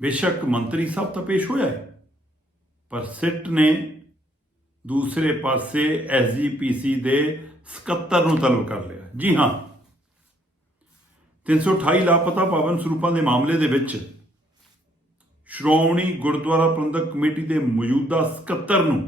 ਬੇਸ਼ੱਕ ਮੰਤਰੀ ਸਾਹਿਬ ਤਾਂ ਪੇਸ਼ ਹੋਇਆ ਹੈ, ਪਰ ਸਿੱਟ ਨੇ ਦੂਸਰੇ ਪਾਸੇ ਐਸਜੀਪੀਸੀ ਦੇ ਸਕੱਤਰ ਨੂੰ ਤਲਬ ਕਰ ਲਿਆ। ਜੀ ਹਾਂ 328 ਲਾਪਤਾ ਪਾਵਨ ਸਰੂਪਾਂ ਦੇ ਮਾਮਲੇ ਦੇ ਵਿੱਚ ਸ਼੍ਰੋਮਣੀ ਗੁਰਦੁਆਰਾ ਪ੍ਰਬੰਧਕ ਕਮੇਟੀ ਦੇ ਮੌਜੂਦਾ ਸਕੱਤਰ ਨੂੰ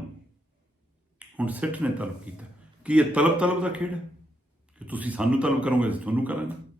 ਹੁਣ ਸਿੱਟ ਨੇ ਤਲਬ ਕੀਤਾ। ਕੀ ਇਹ ਤਲਬ ਤਲਬ ਦਾ ਖੇਡ ਹੈ? ਕਿ ਤੁਸੀਂ ਸਾਨੂੰ ਤਲਬ ਕਰੋਗੇ, ਅਸੀਂ ਤੁਹਾਨੂੰ ਕਰਾਂਗੇ?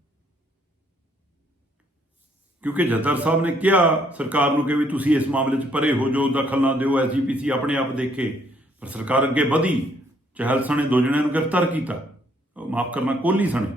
ਕਿਉਂਕਿ ਜੱਦਰ ਸਾਹਿਬ ਨੇ ਕਿਹਾ ਸਰਕਾਰ ਨੂੰ ਕਿ ਵੀ ਤੁਸੀਂ ਇਸ ਮਾਮਲੇ 'ਚ ਪਰੇ ਹੋ ਜਾਓ ਦਖਲ ਨਾ ਦਿਓ ਐਸਜੀਪੀਸੀ ਆਪਣੇ ਆਪ ਦੇਖੇ। ਪਰ ਸਰਕਾਰ ਅੱਗੇ ਵਧੀ, ਚਹਿਲ ਸਣੇ ਦੋ ਜਣਿਆਂ ਨੂੰ ਗ੍ਰਿਫਤਾਰ ਕੀਤਾ। ਮਾਫ ਕਰਨਾ, ਕੋਹਲੀ ਸਣੇ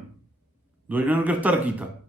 ਦੋ ਜਣਿਆਂ ਨੂੰ ਗ੍ਰਿਫਤਾਰ ਕੀਤਾ।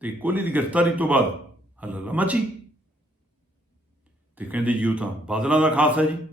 ਤੇ ਕੋਹਲੀ ਦੀ ਗ੍ਰਿਫਤਾਰੀ ਤੋਂ ਬਾਅਦ ਹੱਲਾ ਮਚੀ। ਤੇ ਕਹਿੰਦੇ ਜੀ, ਉਹ ਤਾਂ ਬਾਦਲਾਂ ਦਾ ਖਾਸ ਹੈ ਜੀ।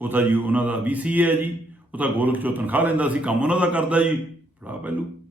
ਉਹ ਤਾਂ ਜੀ, ਉਹਨਾਂ ਦਾ ਵੀਸੀ ਹੈ ਜੀ। ਉਹ ਤਾਂ ਗੋਲਕ ਚੋਂ ਤਨਖਾਹ ਲੈਂਦਾ ਸੀ, ਕੰਮ ਉਹਨਾਂ ਦਾ ਕਰਦਾ ਜੀ। ਬੜਾ ਪਹਿਲੂ।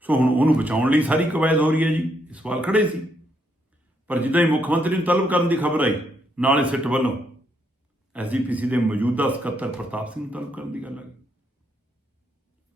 ਸੋ ਹੁਣ ਉਹਨੂੰ ਬਚਾਉਣ ਲਈ ਸਾਰੀ ਕਵਾਇਦ ਹੋ ਰਹੀ ਹੈ ਜੀ। ਇਹ ਸਵਾਲ ਖੜੇ ਸੀ। ਪਰ ਜਿੱਦਾਂ ਹੀ ਮੁੱਖ ਮੰਤਰੀ ਨੂੰ ਤਲਬ ਕਰਨ ਦੀ ਖਬਰ ਆਈ, ਨਾਲੇ ਸਿੱਟ ਵੱਲੋਂ ਐਸਜੀਪੀਸੀ ਦੇ ਮੌਜੂਦਾ ਸਕੱਤਰ ਪ੍ਰਤਾਪ ਸਿੰਘ ਨੂੰ ਤਲਬ ਕਰਨ ਦੀ ਗੱਲ ਆ ਗਈ।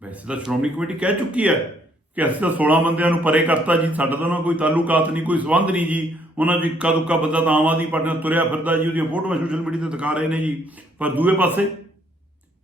ਵੈਸੇ ਤਾਂ ਸ਼੍ਰੋਮਣੀ ਕਮੇਟੀ ਕਹਿ ਚੁੱਕੀ ਹੈ ਕਿ ਅਸੀਂ ਤਾਂ 16 ਬੰਦਿਆਂ ਨੂੰ ਪਰੇ ਕਰਤਾ ਜੀ, ਸਾਡਾ ਤਾਂ ਉਹਨਾਂ ਕੋਈ ਤਾਲੁਕਾਤ ਨਹੀਂ, ਕੋਈ ਸਬੰਧ ਨਹੀਂ ਜੀ। ਉਹਨਾਂ ਦੀ ਇੱਕਾ ਦੁੱਕਾ ਬੰਦਾ ਤਾਂ ਆਮ ਆਦਮੀ ਪਾਰਟੀ ਨਾਲ ਤੁਰਿਆ ਫਿਰਦਾ ਜੀ, ਉਹਦੀਆਂ ਫੋਟੋਆਂ ਸੋਸ਼ਲ ਮੀਡੀਆ ਤੇ ਦਿਖਾ ਰਹੇ ਨੇ ਜੀ। ਪਰ ਦੂਏ ਪਾਸੇ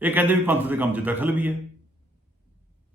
ਇਹ ਕਹਿੰਦੇ ਵੀ ਪੰਥ ਦੇ ਕੰਮ 'ਚ ਦਖਲ ਵੀ ਹੈ।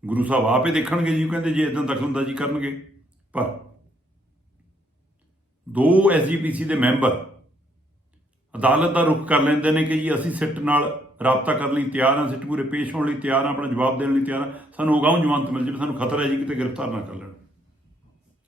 ਗੁਰੂ ਸਾਹਿਬ ਆਪੇ ਦੇਖਣਗੇ ਜੀ, ਉਹ ਕਹਿੰਦੇ ਜੇ ਇਦਾਂ ਦਖਲਅੰਦਾਜ਼ੀ ਕਰਨਗੇ। ਪਰ ਦੋ ਐਸਜੀਪੀਸੀ ਦੇ ਮੈਂਬਰ ਅਦਾਲਤ ਦਾ ਰੁਖ ਕਰ ਲੈਂਦੇ ਨੇ ਕਿ ਜੀ ਅਸੀਂ ਸਿੱਟ ਨਾਲ ਰਾਬਤਾ ਕਰਨ ਲਈ ਤਿਆਰ ਹਾਂ, ਸਿੱਟ ਪੂਰੇ ਪੇਸ਼ ਹੋਣ ਲਈ ਤਿਆਰ ਹਾਂ, ਆਪਣਾ ਜਵਾਬ ਦੇਣ ਲਈ ਤਿਆਰ ਹਾਂ। ਸਾਨੂੰ ਉਗਾਉਂ ਜਮਾਨਤ ਮਿਲ ਜਾਵੇ, ਸਾਨੂੰ ਖਤਰਾ ਹੈ ਜੀ ਕਿਤੇ ਗ੍ਰਿਫਤਾਰ ਨਾ ਕਰ ਲੈਣ।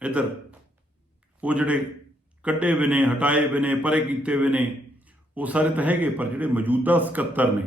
ਇੱਧਰ ਉਹ ਜਿਹੜੇ ਕੱਢੇ ਹੋਏ ਨੇ, ਹਟਾਏ ਹੋਏ ਨੇ, ਪਰੇ ਕੀਤੇ ਹੋਏ ਨੇ, ਉਹ ਸਾਰੇ ਤਾਂ ਹੈਗੇ, ਪਰ ਜਿਹੜੇ ਮੌਜੂਦਾ ਸਕੱਤਰ ਨੇ,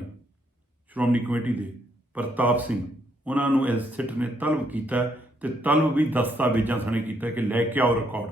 ਸ਼੍ਰੋਮਣੀ ਕਮੇਟੀ ਦੇ ਪ੍ਰਤਾਪ ਸਿੰਘ ਉਹਨਾਂ ਨੂੰ ਇਸ ਨੇ ਤਲਬ ਕੀਤਾ ਤੇ ਤਲਬ ਵੀ ਦਸਤਾਵੇਜ਼ਾਂ ਸਣੇ ਕੀਤਾ ਕਿ ਲੈ ਕੇ ਆਓ ਰਿਕਾਰਡ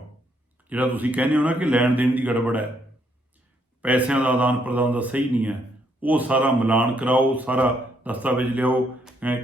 ਜਿਹੜਾ ਤੁਸੀਂ ਕਹਿੰਦੇ ਹੋ ਨਾ ਕਿ ਲੈਣ ਦੇਣ ਦੀ ਗੜਬੜ ਹੈ, ਪੈਸਿਆਂ ਦਾ ਆਦਾਨ ਪ੍ਰਦਾਨ ਦਾ ਸਹੀ ਨਹੀਂ ਹੈ, ਉਹ ਸਾਰਾ ਮਿਲਾਨ ਕਰਾਓ, ਸਾਰਾ ਦਸਤਾਵੇਜ਼ ਲਿਆਓ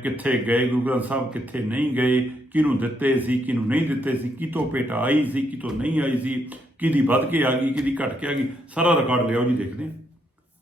ਕਿੱਥੇ ਗਏ ਗੁਰੂ ਗ੍ਰੰਥ ਸਾਹਿਬ, ਕਿੱਥੇ ਨਹੀਂ ਗਏ, ਕਿਹਨੂੰ ਦਿੱਤੇ ਸੀ, ਕਿਹਨੂੰ ਨਹੀਂ ਦਿੱਤੇ ਸੀ, ਕਿਤੋਂ ਭੇਟ ਆਈ ਸੀ, ਕਿਤੋਂ ਨਹੀਂ ਆਈ ਸੀ, ਕਿਹਦੀ ਵੱਧ ਕੇ ਆ ਗਈ, ਕਿਹਦੀ ਘਟ ਕੇ ਆ ਗਈ, ਸਾਰਾ ਰਿਕਾਰਡ ਲਿਆਓ ਜੀ ਦੇਖਦੇ ਹਾਂ।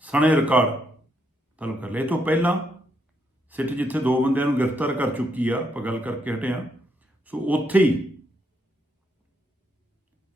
ਸਣੇ ਰਿਕਾਰਡ ਤਲਬ ਕਰ ਲਿਆ ਇਹ ਤੋਂ ਪਹਿਲਾਂ ਸਿੱਟ ਜਿੱਥੇ ਦੋ ਬੰਦਿਆਂ ਨੂੰ ਗ੍ਰਿਫਤਾਰ ਕਰ ਚੁੱਕੀ ਆ, ਆਪਾਂ ਗੱਲ ਕਰਕੇ ਹਟਿਆ ਸੋ ਉੱਥੇ ਹੀ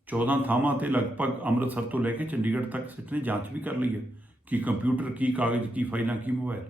14 ਥਾਵਾਂ ਤੇ ਲਗਭਗ ਅੰਮ੍ਰਿਤਸਰ ਤੋਂ ਲੈ ਕੇ ਚੰਡੀਗੜ੍ਹ ਤੱਕ ਸਿੱਟ ਨੇ ਜਾਂਚ ਵੀ ਕਰ ਲਈ ਹੈ ਕਿ ਕੰਪਿਊਟਰ, ਕੀ ਕਾਗਜ਼, ਕੀ ਫਾਈਲਾਂ, ਕੀ ਮੋਬਾਈਲ।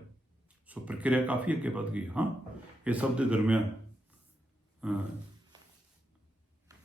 ਸੋ ਪ੍ਰਕਿਰਿਆ ਕਾਫੀ ਅੱਗੇ ਵੱਧ ਗਈ, ਹਾਂ। ਇਹ ਸਭ ਦੇ ਦਰਮਿਆਨ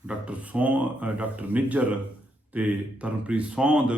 ਡਾਕਟਰ ਸੌ ਡਾਕਟਰ ਨਿੱਜਰ ਤੇ ਤਰਨਪ੍ਰੀਤ ਸੌਂਦ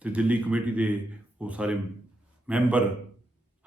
ਤੇ ਦਿੱਲੀ ਕਮੇਟੀ ਦੇ ਉਹ ਸਾਰੇ ਮੈਂਬਰ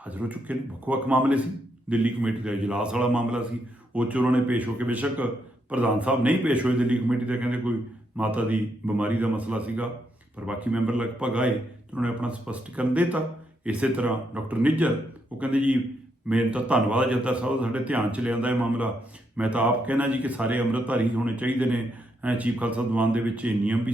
ਹਾਜ਼ਰ ਹੋ ਚੁੱਕੇ ਨੇ। ਵੱਖ ਵੱਖ ਮਾਮਲੇ ਸੀ। ਦਿੱਲੀ ਕਮੇਟੀ ਦਾ ਇਜਲਾਸ ਵਾਲਾ ਮਾਮਲਾ ਸੀ। ਉਹ 'ਚ ਉਹਨਾਂ ਨੇ ਪੇਸ਼ ਹੋ ਕੇ ਬੇਸ਼ੱਕ ਪ੍ਰਧਾਨ ਸਾਹਿਬ ਨਹੀਂ ਪੇਸ਼ ਹੋਏ ਦਿੱਲੀ ਕਮੇਟੀ ਦੇ। ਕਹਿੰਦੇ ਕੋਈ ਮਾਤਾ ਦੀ ਬਿਮਾਰੀ ਦਾ ਮਸਲਾ ਸੀਗਾ। ਪਰ ਬਾਕੀ ਮੈਂਬਰ ਲਗਭਗ ਆਏ ਤੇ ਉਹਨਾਂ ਨੇ ਆਪਣਾ ਸਪਸ਼ਟੀਕਰਨ ਦਿੱਤਾ। ਇਸੇ ਤਰ੍ਹਾਂ ਡਾਕਟਰ ਨਿੱਜਰ, ਉਹ ਕਹਿੰਦੇ ਜੀ ਮੇਨ ਤਾਂ ਧੰਨਵਾਦ ਜੱਦਾ ਸਾਹਿਬ ਸਾਡੇ ਧਿਆਨ ਚ ਲਿਆਂਦਾ ਇਹ ਮਾਮਲਾ। ਮੈਂ ਤਾਂ ਆਪ ਕਹਿਣਾ ਜੀ ਕਿ ਸਾਰੇ ਅੰਮ੍ਰਿਤਧਾਰੀ ਹੋਣੇ ਚਾਹੀਦੇ ਨੇ। ਐ ਚੀਫ ਖਾਲਸਾ ਦੀਵਾਨ ਦੇ ਵਿੱਚ ਇਹ ਨਿਯਮ ਵੀ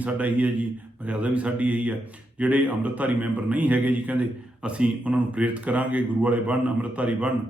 ਸਾਡਾ ਇਹੀ ਹੈ ਜੀ। ਮਰਿਆਦਾ ਵੀ ਸਾਡੀ ਇਹੀ ਹੈ। ਜਿਹੜੇ ਅੰਮ੍ਰਿਤਧਾਰੀ ਮੈਂਬਰ ਨਹੀਂ ਹੈਗੇ ਜੀ ਕਹਿੰਦੇ ਅਸੀਂ ਉਹਨਾਂ ਨੂੰ ਪ੍ਰੇਰਿਤ ਕਰਾਂਗੇ ਗੁਰੂ ਵਾਲੇ ਬਣਨ ਅੰਮ੍ਰਿਤਧਾਰੀ ਬਣਨ।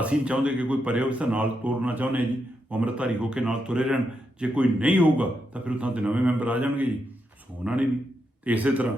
ਅਸੀਂ ਚਾਹੁੰਦੇ ਕਿ ਕੋਈ ਪਰੇ ਉਸ ਨਾਲ ਤੋਰਨਾ ਚਾਹੁੰਦੇ ਜੀ। ਉਹ ਅੰਮ੍ਰਿਤਧਾਰੀ ਹੋ ਕੇ ਨਾਲ ਤੁਰੇ ਰਹਿਣ। ਜੇ ਕੋਈ ਨਹੀਂ ਹੋਊਗਾ ਤਾਂ ਫਿਰ ਉਥਾਂ ਤੇ ਨਵੇਂ ਮੈਂਬਰ ਆ ਜਾਣਗੇ ਜੀ। ਸੋ ਉਹਨਾਂ ਨੇ ਵੀ ਤੇ ਇਸੇ ਤਰ੍ਹਾਂ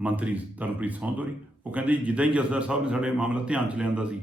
ਮੰਤਰੀ ਤਰਨਪ੍ਰੀਤ ਸੌਂਦੋਰੀ ਉਹ ਕਹਿੰਦੇ ਜੀ, ਜਿੱਦਾਂ ਹੀ ਜਸਦਾਰ ਸਾਹਿਬ ਨੇ ਸਾਡੇ ਮਾਮਲਾ ਧਿਆਨ ਚ ਲਿਆਂਦਾ ਸੀ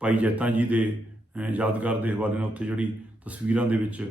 ਭਾਈ ਜੈਤਾ ਜੀ ਦੇ ਯਾਦਗਾਰ ਦੇ ਹਵਾਲੇ ਨਾਲ ਉੱਥੇ ਜਿਹੜੀ ਤਸਵੀਰਾਂ ਦੇ ਵਿੱਚ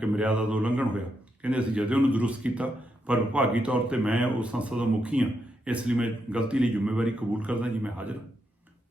ਕਿ ਮਰਿਆਦਾ ਦਾ ਉਲੰਘਣ ਹੋਇਆ। ਕਹਿੰਦੇ ਅਸੀਂ ਜਦੋਂ ਉਹਨੂੰ ਦਰੁਸਤ ਕੀਤਾ ਪਰ ਵਿਭਾਗੀ ਤੌਰ ਤੇ ਮੈਂ ਉਸ ਸੰਸਥਾ ਦਾ ਮੁਖੀ ਹਾਂ। ਇਸ ਲਈ ਮੈਂ ਗਲਤੀ ਲਈ ਜ਼ਿੰਮੇਵਾਰੀ ਕਬੂਲ ਕਰਦਾ ਜੀ, ਮੈਂ ਹਾਜ਼ਰ ਹਾਂ।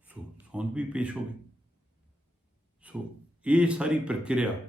ਸੋ, ਸੌਂਦ ਵੀ ਪੇਸ਼ ਹੋ ਗਈ। ਸੋ, ਇਹ ਸਾਰੀ ਪ੍ਰਕਿਰਿਆ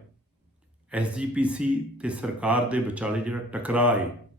ਐਸਜੀਪੀਸੀ ਤੇ ਸਰਕਾਰ ਦੇ ਵਿਚਾਲੇ ਜਿਹੜਾ ਟਕਰਾਅ ਹੈ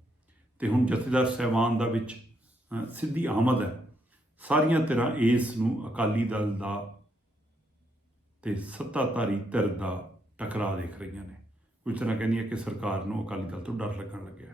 ਤੇ ਹੁਣ ਜਥੇਦਾਰ ਸਹਿਬਾਨ ਦਾ ਵਿੱਚ ਸਿੱਧੀ ਆਮਦ ਹੈ। ਸਾਰੀਆਂ ਤਰ੍ਹਾਂ ਇਸ ਨੂੰ ਅਕਾਲੀ ਦਲ ਦਾ ਤੇ ਸੱਤਾਧਾਰੀ ਧਿਰ ਦਾ ਟਕਰਾਅ ਦੇਖ ਰਹੀਆਂ ਨੇ। ਕੁਝ ਤਰ੍ਹਾਂ ਕਹਿੰਦੀਆਂ ਕਿ ਸਰਕਾਰ ਨੂੰ ਅਕਾਲੀ ਦਲ ਤੋਂ ਡਰ ਲੱਗਣ ਲੱਗਿਆ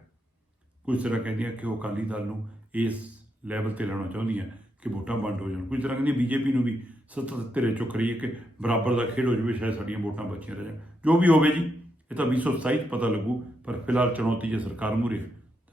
ਕੁਝ ਤਰ੍ਹਾਂ ਕਹਿੰਦੀਆਂ ਕਿ ਉਹ ਅਕਾਲੀ ਦਲ ਨੂੰ ਇਸ ਲੈਵਲ ਤੇ ਲੈਣਾ ਚਾਹੁੰਦੀਆਂ ਕਿ ਵੋਟਾਂ ਵੰਡ ਹੋ ਜਾਣ। ਕੁਝ ਤਰ੍ਹਾਂ ਕਹਿੰਦੀਆਂ ਬੀਜੇਪੀ ਨੂੰ ਵੀ ਸੱਤਾ ਧਿਰੇ ਚੁੱਕ ਰਹੀ ਹੈ ਕਿ ਬਰਾਬਰ ਦਾ ਖੇਡ ਹੋ ਜਾਵੇ, ਸ਼ਾਇਦ ਸਾਡੀਆਂ ਵੋਟਾਂ ਬਚੀਆਂ ਰਹਿ ਜਾਣ ਜੋ ਵੀ ਹੋਵੇ ਜੀ, ਇਹ ਤਾਂ 2027 ਚ ਪਤਾ ਲੱਗੂ, ਪਰ ਫਿਲਹਾਲ ਚੁਣੌਤੀ ਜੇ ਸਰਕਾਰ ਮੂਰੇ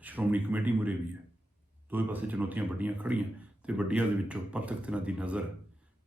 ਸ਼੍ਰੋਮਣੀ ਕਮੇਟੀ ਮੂਰੇ ਵੀ ਹੈ। ਦੋਵੇਂ ਪਾਸੇ ਚੁਣੌਤੀਆਂ ਵੱਡੀਆਂ ਖੜੀਆਂ ਤੇ ਵੱਡੀਆਂ ਦੇ ਵਿੱਚੋਂ ਪਰਤਕ ਤਿਨਾਂ ਦੀ ਨਜ਼ਰ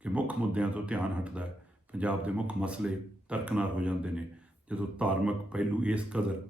ਕਿ ਮੁੱਖ ਮੁੱਦਿਆਂ ਤੋਂ ਧਿਆਨ ਹਟਦਾ ਹੈ। ਪੰਜਾਬ ਦੇ ਮੁੱਖ ਮਸਲੇ ਤਰਕਨਾਰ ਹੋ ਜਾਂਦੇ ਨੇ, ਜਦੋਂ ਧਾਰਮਿਕ ਪਹਿਲੂ ਇਸ ਕਦਰ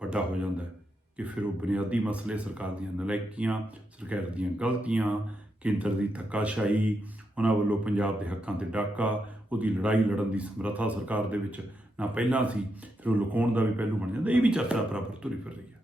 ਵੱਡਾ ਹੋ ਜਾਂਦਾ ਹੈ। ਕਿ ਫਿਰ ਉਹ ਬੁਨਿਆਦੀ ਮਸਲੇ ਸਰਕਾਰ ਦੀਆਂ ਨਲਾਇਕੀਆਂ, ਸਰਕਾਰ ਦੀਆਂ ਗਲਤੀਆਂ, ਕੇਂਦਰ ਦੀ ਧੱਕਾਸ਼ਾਹੀ, ਉਹਨਾਂ ਵੱਲੋਂ ਪੰਜਾਬ ਦੇ ਹੱਕਾਂ ਤੇ ਡਾਕਾ, ਉਹਦੀ ਲੜਾਈ ਲੜਨ ਦੀ ਸਮਰੱਥਾ ਸਰਕਾਰ ਦੇ ਵਿੱਚ ਨਾ ਪਹਿਲਾਂ ਸੀ, ਫਿਰ ਉਹ ਲੁਕਾਉਣ ਦਾ ਵੀ ਪਹਿਲੂ ਬਣ ਜਾਂਦਾ, ਇਹ ਵੀ ਚਰਚਾ ਬਰਾਬਰ ਤੁਰੀ ਫਿਰ ਰਹੀ ਹੈ।